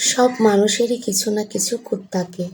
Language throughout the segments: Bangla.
সব মানুষেরই কিছু না কিছু খুঁত থাকে।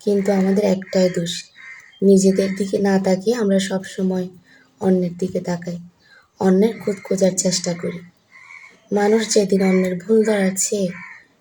কিন্তু আমাদের একটাই দোষ, নিজেদের দিকে না তাকিয়ে আমরা সব সময় অন্যের দিকে তাকাই, অন্যের খুঁত খোঁজার চেষ্টা করি। মানুষ যেদিন অন্যের ভুল ধরার চেয়ে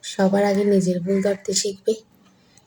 সবার আগে নিজের ভুল ধরতে শিখবে,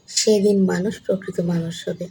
সেদিন মানুষ প্রকৃত মানুষ হবে।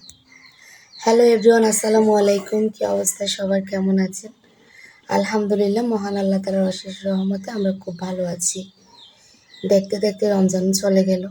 হ্যালো এভরিওয়ান, আসসালামু আলাইকুম। কি অবস্থা? সবার কেমন আছেন? আলহামদুলিল্লাহ, মহান আল্লাহ তালার অশেষ রহমতে আমরা খুব ভালো আছি। দেখতে দেখতে রমজান চলে গেল।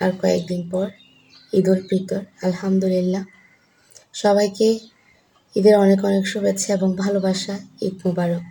আর কয়েকদিন পর ঈদ উল ফিতর, আলহামদুলিল্লাহ। সবাইকে ঈদের অনেক অনেক শুভেচ্ছা এবং ভালোবাসা, ঈদ মুবারক।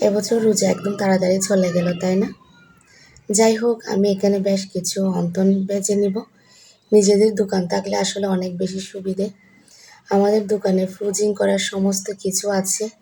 এবছর রোজা একদম তাড়াতাড়ি চলে গেল, তাই না? যাই হোক, আমি এখানে বেশ কিছু অন্তন বেজে নিব। নিজেদের দোকান থাকলে আসলে অনেক বেশি সুবিধে। আমাদের দোকানে ফ্রুজিং করার সমস্ত কিছু আছে।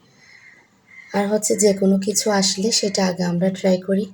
আর হচ্ছে যে কোনো কিছু আসলে সেটা আগে আমরা ট্রাই করি।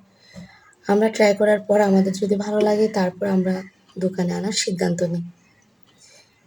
আমরা ট্রাই করার পর আমাদের যদি ভালো লাগে তারপর আমরা দোকানে আনার সিদ্ধান্ত নিই।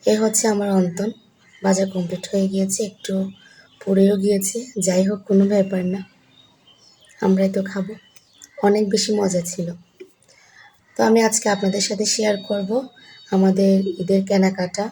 এ হচ্ছে আমার অন্তন। বাজার কমপ্লিট হয়ে গিয়েছে, একটু পড়েও গিয়েছে, যাই হোক, কোনো ব্যাপার না। আমরাই তো খাব। অনেক বেশি মজা ছিল। তো আমি আজকে আপনাদের সাথে শেয়ার করব আমাদের ঈদের কেনাকাটা।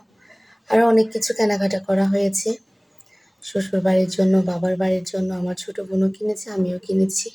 আরও অনেক কিছু কেনাকাটা করা হয়েছে। শ্বশুর বাড়ির জন্য, বাবার বাড়ির জন্য আমার ছোটো বোনও কিনেছে, আমিও কিনেছি।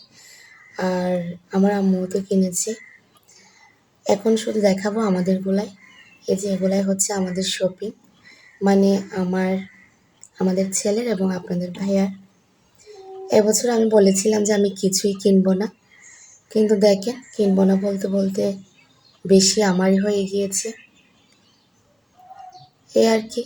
আর আমার আম্মুও তো কিনেছে। এখন শুধু দেখাবো আমাদের গোলায়। এই যে এগুলাই হচ্ছে আমাদের শপিং। মানে আমার, আমাদের ছেলের এবং আপনাদের ভাইয়ার। এবছর আমি বলেছিলাম যে আমি কিছুই কিনবো না। কিন্তু দেখেন, কিনবো না বলতে বলতে বেশি আমারই হয়ে গিয়েছে। এই আর কি।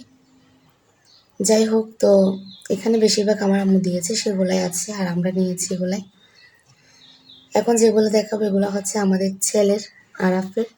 যাই হোক, তো এখানে বেশিরভাগ আমার আম্মু দিয়েছে, সেগুলাই আছে আর আমরা নিয়েছি এগুলাই। এখন যেগুলো দেখাবো, এগুলো হচ্ছে আমাদের ছেলের আরাফের।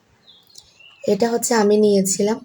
এটা হচ্ছে আমি নিয়েছিলাম।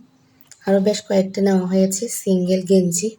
আরও বেশ কয়েকটা নেওয়া হয়েছে, সিঙ্গেল গেঞ্জি।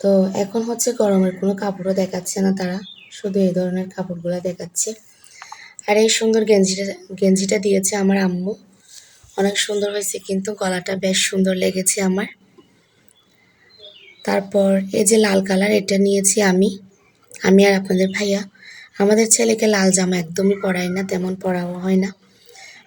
তো এখন হচ্ছে গরমের কোনো কাপড়ও দেখাচ্ছে না তারা, শুধু এই ধরনের কাপড়গুলো দেখাচ্ছে। আর এই সুন্দর গেঞ্জিটা গেঞ্জিটা দিয়েছে আমার আম্মু। অনেক সুন্দর হয়েছে, কিন্তু গলাটা বেশ সুন্দর লেগেছে আমার। তারপর এই যে লাল কালার এটা নিয়েছি আমি। আমি আর আপনাদের ভাইয়া। আমাদের ছেলেকে লাল জামা একদমই পরাই না, তেমন পরাও হয় না।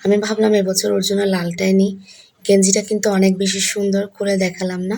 আমি ভাবলাম এবছর ওর জন্য লালটাই নিই। গেঞ্জিটা কিন্তু অনেক বেশি সুন্দর করে দেখালাম না,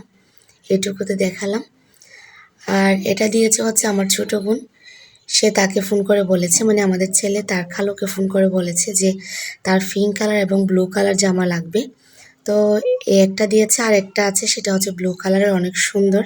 এটুকুতে দেখালাম। আর এটা দিয়েছে হচ্ছে আমার ছোট বোন। সে তাকে ফোন করে বলেছে মানে আমাদের ছেলে তার খালোকে ফোন করে বলেছে যে তার পিঙ্ক কালার এবং ব্লু কালার জামা লাগবে। তো একটা দিয়েছে, আর একটা আছে, সেটা হচ্ছে ব্লু কালারের অনেক সুন্দর।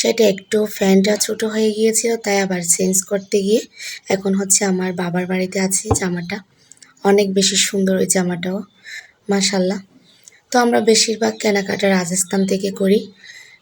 সেটা একটু ফ্যানটা ছোট হয়ে গিয়েছিল, তাই আবার চেঞ্জ করতে গিয়ে এখন হচ্ছে আমার বাবার বাড়িতে আছে জামাটা। অনেক বেশি সুন্দর ওই জামাটাও মাসাল্লাহ তো আমরা বেশিরভাগ কেনাকাটা রাজস্থান থেকে করি।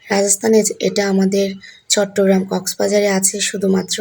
রাজস্থানে এটা আমাদের চট্টগ্রাম কক্সবাজারে আছে শুধুমাত্র।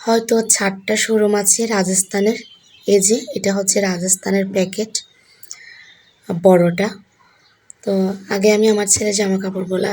হয়তো ছাড়টা শোরুম আছে রাজস্থানের, এই যে, এটা হচ্ছে রাজস্থানের প্যাকেট। বড়টা। তো আগে আমি আমার ছেলে জামা কাপড়গুলা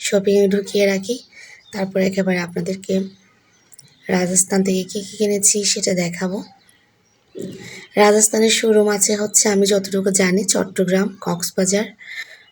শপিংয়ে ঢুকিয়ে রাখি। তারপর একেবারে আপনাদেরকে রাজস্থান থেকে কী কী কিনেছি সেটা দেখাবো। রাজস্থানের শোরুম আছে হচ্ছে আমি যতটুকু জানি চট্টগ্রাম, কক্সবাজার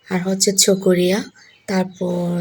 আর হচ্ছে চকরিয়া তারপর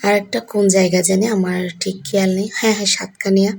আর একটা কোন জায়গা জানি আমার ঠিক খেয়াল নেই। হ্যাঁ হ্যাঁ সাতকানিয়া।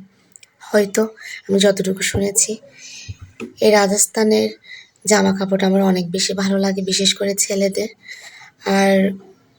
হয়তো আমি যতটুকু শুনেছি। এই রাজস্থানের জামা কাপড় আমার অনেক বেশি ভালো লাগে, বিশেষ করে ছেলেদের। আর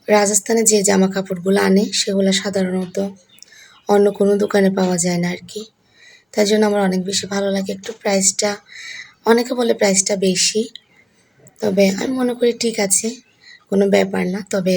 রাজস্থানে যে জামা কাপড়গুলো আনে, সেগুলো সাধারণত অন্য কোনো দোকানে পাওয়া যায় না আর কি। তাই জন্য আমার অনেক বেশি ভালো লাগে। একটু প্রাইসটা অনেকে বলে প্রাইসটা বেশি। তবে আমি মনে করি ঠিক আছে, কোনো ব্যাপার না। তবে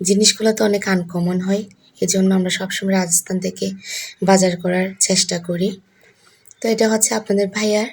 জিনিসগুলো তো অনেক আনকমন হয়। এজন্য আমরা সবসময় রাজস্থান থেকে বাজার করার চেষ্টা করি। তো এটা হচ্ছে আপনাদের ভাইয়ার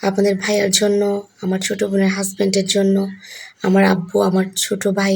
আপনাদের ভাইয়ার জন্য, আমার ছোটো বোনের হাজব্যান্ডের জন্য, আমার আব্বু, আমার ছোট ভাই,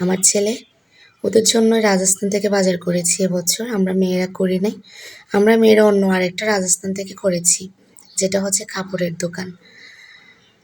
আমার ছেলে, ওদের জন্য রাজস্থান থেকে বাজার করেছি এবছর, আমরা মেয়েরা করি নাই। আমরা মেয়েরা অন্য আরেকটা রাজস্থান থেকে করেছি, যেটা হচ্ছে কাপড়ের দোকান।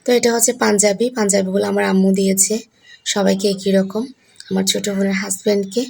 তো এটা হচ্ছে পাঞ্জাবি পাঞ্জাবিগুলো আমার আম্মু দিয়েছে, সবাইকে একই রকম, আমার ছোটো বোনের হাজব্যান্ডকে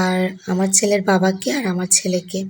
আর আমার ছেলের বাবাকে, আর আমার ছেলেকে।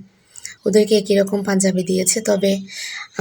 ওদেরকে একই রকম পাঞ্জাবি দিয়েছে, তবে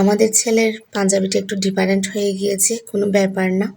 আমাদের ছেলের পাঞ্জাবিটা একটু ডিফারেন্ট হয়ে গিয়েছে, কোনো ব্যাপার না।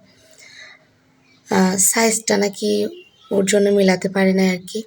সাইজটা নাকি ওর জন্য মেলাতে পারে না আর কি।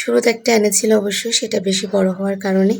শুরুতে একটা এনেছিল অবশ্যই সেটা বেশি বড় হওয়ার কারণে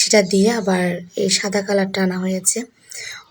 সেটা দিয়ে আবার এই সাদা কালারটা আনা হয়েছে।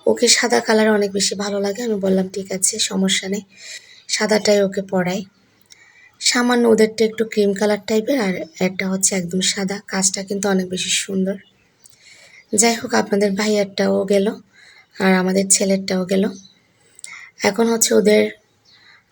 ওকে সাদা কালার অনেক বেশি ভালো লাগে, আমি বললাম, ঠিক আছে, সমস্যা নেই। সাদাটাই ওকে পরাই সামান্য ওদেরটা একটু ক্রিম কালার টাইপের আর একটা হচ্ছে একদম সাদা। কাজটা কিন্তু অনেক বেশি সুন্দর। যাই হোক, আপনাদের ভাইয়ারটাও গেল আর আমাদের ছেলেরটাও গেল। এখন হচ্ছে ওদের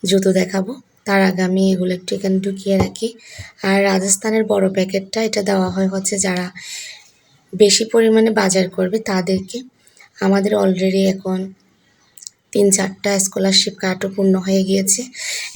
জুতো দেখাবো। তার আগে আমি এগুলো একটু এখানে ঢুকিয়ে রাখি। আর রাজস্থানের বড় প্যাকেটটা এটা দেওয়া হয় হচ্ছে যারা বেশি পরিমাণে বাজার করবে তাদেরকে। আমাদের অলরেডি এখন তিন চারটা স্কলারশিপ কার্ডও পূর্ণ হয়ে গিয়েছে।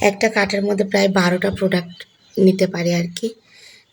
একটা কার্ডের মধ্যে প্রায় বারোটা প্রোডাক্ট নিতে পারি আর কি।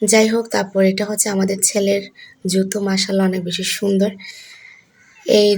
যাই হোক, তারপর এটা হচ্ছে আমাদের ছেলের জুতো মাসাল অনেক বেশি সুন্দর। এই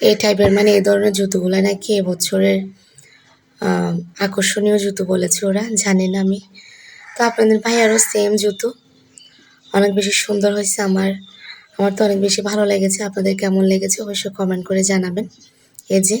এই টাইপের মানে এই ধরনের জুতোগুলো নাকি এবছরের আকর্ষণীয় জুতো বলেছে ওরা, জানি না আমি। তো আপনাদের ভাই আরও সেম জুতো। অনেক বেশি সুন্দর হয়েছে আমার। আমার তো অনেক বেশি ভালো লেগেছে। আপনাদের কেমন লেগেছে অবশ্যই কমেন্ট করে জানাবেন। এই যে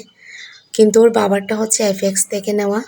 কিন্তু ওর বাবারটা হচ্ছে এফএক্স থেকে নেওয়া।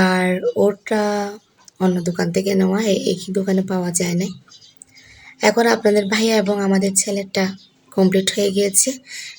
আর ওরটা অন্য দোকান থেকে নেওয়া। একই দোকানে পাওয়া যায় না এখন আপনাদের ভাইয়া এবং আমাদের ছেলেরটা কমপ্লিট হয়ে গিয়েছে।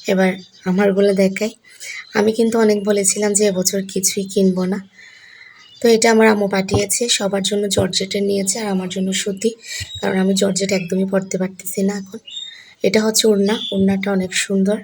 এবার আমারগুলো দেখাই। আমি কিন্তু অনেক বলেছিলাম যে এবছর কিছুই কিনবো না। তো এটা আমার আম্মু পাঠিয়েছে। সবার জন্য জর্জেটের নিয়েছে আর আমার জন্য সুতি। কারণ আমি জর্জেট একদমই পরতে পারতেছি না এখন। এটা হচ্ছে ওড়না, ওড়নাটা অনেক সুন্দর।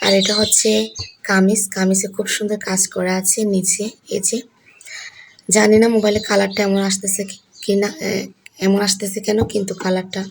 আর এটা হচ্ছে কামিজ, কামিজে খুব সুন্দর কাজ করা আছে নিচে, এই যে। জানি না মোবাইলে কালারটা এমন আসতেছে কি- না এমন আসতেছে কেন, কিন্তু কালারটা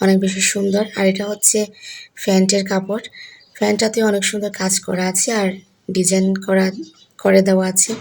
অনেক বেশি সুন্দর। আর এটা হচ্ছে প্যান্টের কাপড়। প্যান্টটাতে অনেক সুন্দর কাজ করা আছে আর ডিজাইন করা, করে দেওয়া আছে।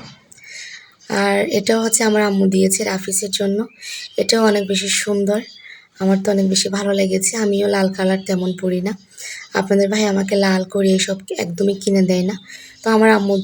আর এটাও হচ্ছে আমার আম্মু দিয়েছে রাফিসের জন্য। এটাও অনেক বেশি সুন্দর। আমার তো অনেক বেশি ভালো লেগেছে, আমিও লাল কালার তেমন পরি না। আপনাদের ভাই আমাকে লাল করে এসব একদমই কিনে দেয় না। তো আমার আম্মু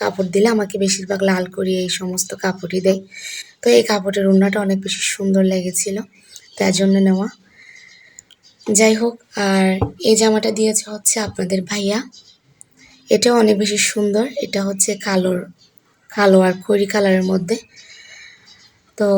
কাপড় দিলে আমাকে বেশিরভাগ লাল করে, এই সমস্ত কাপড়ই দেয়। তো এই কাপড়ের ওড়নাটা অনেক বেশি সুন্দর লেগেছিল, তার জন্য নেওয়া। যাই হোক, আর এই জামাটা দিয়েছে হচ্ছে আপনাদের ভাইয়া। এটাও অনেক বেশি সুন্দর, এটা হচ্ছে কালোর, কালো আর খড়ি কালারের মধ্যে। তো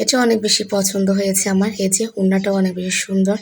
এটা অনেক বেশি পছন্দ হয়েছে আমার। এই যে ওড়নাটাও অনেক বেশি সুন্দর।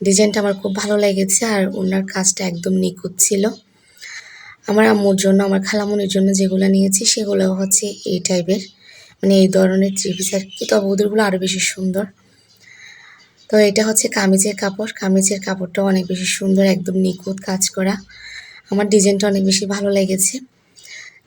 ডিজাইনটা আমার খুব ভালো লেগেছে আর ওড়নার কাজটা একদম নিখুঁত ছিল। আমার আম্মুর জন্য, আমার খালামুনির জন্য যেগুলো নিয়েছি সেগুলো হচ্ছে এই টাইপের মানে এই ধরনের থ্রিপিস আর কি। তবে ওদেরগুলো আরও বেশি সুন্দর। তো এটা হচ্ছে কামিজের কাপড়। কামিজের কাপড়টাও অনেক বেশি সুন্দর, একদম নিখুঁত কাজ করা। আমার ডিজাইনটা অনেক বেশি ভালো লেগেছে।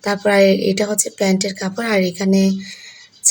তারপর এটা হচ্ছে প্যান্টের কাপড়। আর এখানে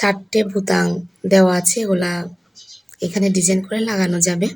চারটে বুতাং দেওয়া আছে, এগুলা এখানে ডিজাইন করে লাগানো যাবে।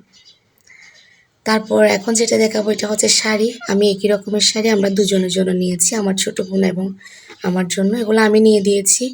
তারপর এখন যেটা দেখাবো, এটা হচ্ছে শাড়ি। আমি একই রকমের শাড়ি, আমরা দুজনের জন্য নিয়েছি, আমার ছোট বোন এবং আমার জন্য। এগুলো আমি নিয়ে দিয়েছি।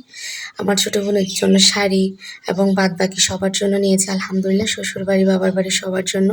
আমার ছোট বোনের জন্য শাড়ি এবং বাদ বাকি সবার জন্য নিয়েছি, আলহামদুলিল্লাহ। শ্বশুর বাড়ি বাবার বাড়ি সবার জন্য।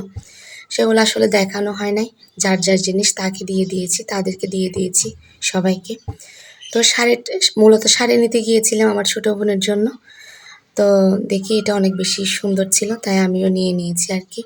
সেগুলো আসলে দেখানো হয় নাই। যার যার জিনিস তাকে দিয়ে দিয়েছি, তাদেরকে দিয়ে দিয়েছি সবাইকে। তো শাড়ি মূলত শাড়ি নিতে গিয়েছিলাম আমার ছোট বোনের জন্য। তো দেখি এটা অনেক বেশি সুন্দর ছিল, তাই আমিও নিয়ে নিয়েছি আর কি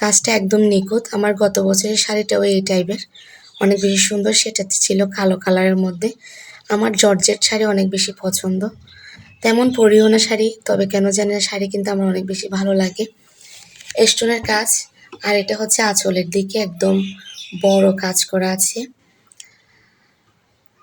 কাজটা একদম নিখুঁত। আমার গত বছরের শাড়িটাও এই টাইপের। অনেক বেশি সুন্দর, সেটা ছিল কালো কালারের মধ্যে। আমার জর্জেট শাড়ি অনেক বেশি পছন্দ। তেমন পরিও না শাড়ি, তবে কেন জানি না, শাড়ি কিন্তু আমার অনেক বেশি ভালো লাগে। স্টোনের কাজ, আর এটা হচ্ছে আঁচলের দিকে একদম বড় কাজ করা আছে।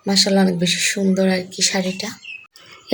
মাসাল্লাহ অনেক বেশি সুন্দর আর কি শাড়িটা।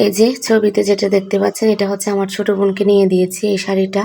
এই যে ছবিতে যেটা দেখতে পাচ্ছেন, এটা হচ্ছে আমার ছোট বোনকে নিয়ে দিয়েছি এই শাড়িটা।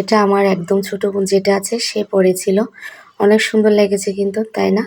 এটা আমার একদম ছোট বোন যেটা আছে, সে পরেছিল। অনেক সুন্দর লেগেছে কিন্তু, তাই না?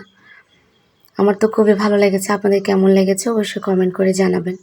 আমার তো খুবই ভালো লেগেছে, আপনাদের কেমন লেগেছে অবশ্যই কমেন্ট করে জানাবেন।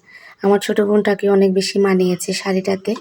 আমার ছোট বোনটাকে অনেক বেশি মানিয়েছে শাড়িটাতে।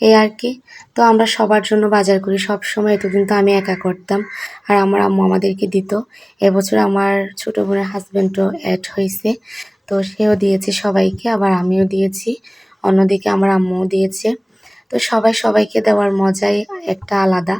এই আর কি। তো আমরা সবার জন্য বাজার করি। সব সময় তো আমি একা করতাম। আর আমার আম্মু আমাদেরকে দিত। এবছর আমার ছোট বোনের হাজব্যান্ডও অ্যাড হয়েছে তো সেও দিয়েছে সবাইকে। আবার আমিও দিয়েছি। অন্যদিকে আমার আম্মুও দিয়েছে। তো সবাই সবাইকে দেওয়ার মজাই একটা আলাদা।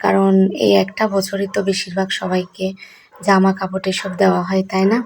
কারণ এই একটা বছরই তো বেশিরভাগ সবাইকে জামা কাপড় এসব দেওয়া হয়, তাই না?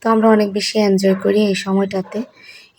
তো আমরা অনেক বেশি এনজয় করি এই সময়টাতে।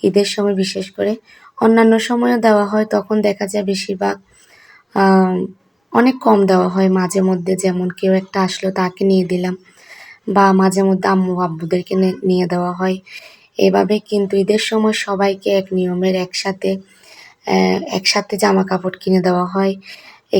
ঈদের সময় বিশেষ করে। অন্যান্য সময়ও দেওয়া হয়, তখন দেখা যায় বেশিরভাগ অনেক কম দেওয়া হয় মাঝে মধ্যে। যেমন কেউ একটা আসলো, তাকে নিয়ে দিলাম বা মাঝে মধ্যে আম্মু আব্বুদেরকে নিয়ে দেওয়া হয়। এভাবে কিন্তু ঈদের সময় সবাইকে এক নিয়মের একসাথে একসাথে জামা কাপড় কিনে দেওয়া হয়।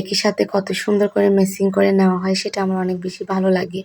একই সাথে কত সুন্দর করে মেসিং করে নেওয়া হয়, সেটা আমার অনেক বেশি ভালো লাগে।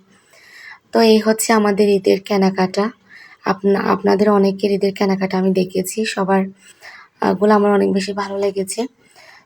তো এই হচ্ছে আমাদের ঈদের কেনাকাটা। আপনা, আপনাদের অনেকের ঈদের কেনাকাটা আমি দেখেছি, সবার গুলো আমার অনেক বেশি ভালো লেগেছে।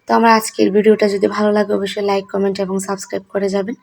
তো আমার আজকের ভিডিওটা যদি ভালো লাগে, অবশ্যই লাইক কমেন্ট এবং সাবস্ক্রাইব করে যাবেন।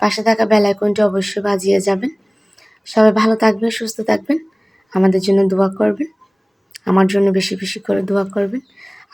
পাশে থাকা বেল আইকনটি অবশ্যই বাজিয়ে যাবেন। সবাই ভালো থাকবেন, সুস্থ থাকবেন। আমাদের জন্য দোয়া করবেন। আমার জন্য বেশি বেশি করে দোয়া করবেন।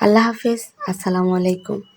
আল্লাহ হাফেজ। আসসালামু আলাইকুম।